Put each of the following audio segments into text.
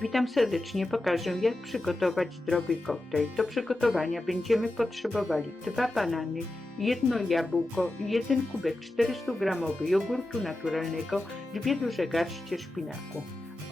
Witam serdecznie, pokażę jak przygotować zdrowy koktajl. Do przygotowania będziemy potrzebowali dwa banany, jedno jabłko, jeden kubek 400 gramowy jogurtu naturalnego, dwie duże garście szpinaku.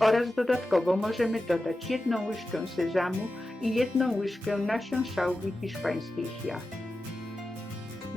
Oraz dodatkowo możemy dodać jedną łyżkę sezamu i jedną łyżkę nasion szałwi hiszpańskiej chia.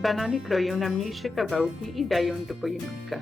Banany kroję na mniejsze kawałki i daję do pojemnika.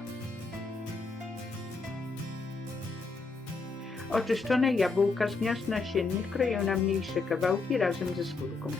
Oczyszczone jabłka z gniazd nasiennych kroję na mniejsze kawałki razem ze skórką.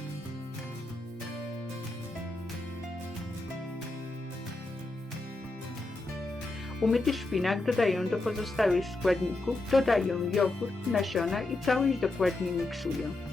Umyty szpinak dodaję do pozostałych składników, dodaję jogurt, nasiona i całość dokładnie miksuję.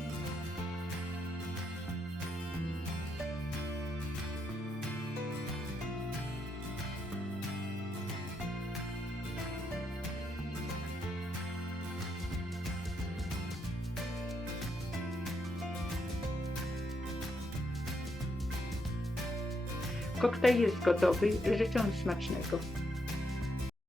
Koktajl jest gotowy, życzę smacznego.